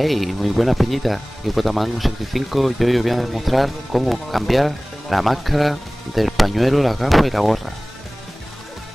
Hey, muy buenas peñitas, aquí Potaman 85 yo os voy a demostrar cómo cambiar la máscara del pañuelo, la gafa y la gorra.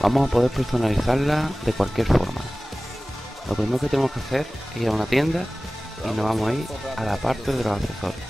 Vamos a poder personalizarla de cualquier forma. Lo primero que tenemos que hacer es ir a una tienda y nos vamos a ir a la parte de los accesorios.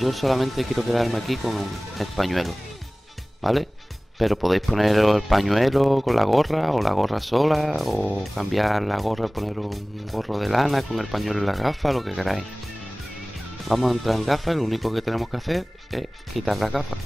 Yo solamente quiero quedarme aquí con el pañuelo, ¿vale? Pero podéis poner el pañuelo con la gorra o la gorra sola o cambiar la gorra poner un gorro de lana con el pañuelo y la gafa lo que queráis. Vamos a entrar en gafas lo único que tenemos que hacer es quitar la gafa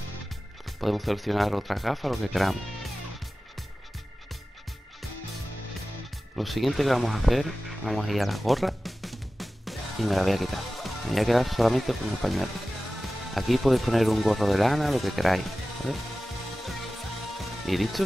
podemos seleccionar otras gafas lo que queramos. Lo siguiente que vamos a hacer vamos a ir a la gorra y me la voy a quitar. Me voy a quedar solamente con el pañuelo. Aquí podéis poner un gorro de lana lo que queráis y listo.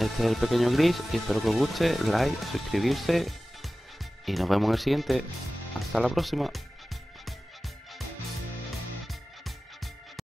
Este es el pequeño gris y espero que os guste, like, suscribirse y nos vemos en el siguiente. Hasta la próxima.